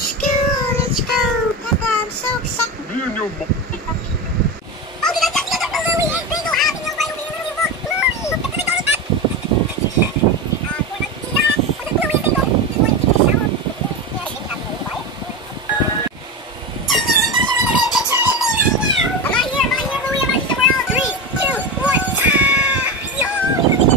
school. Let's go. Papa, I'm so excited. Me and your mom.